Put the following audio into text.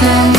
Then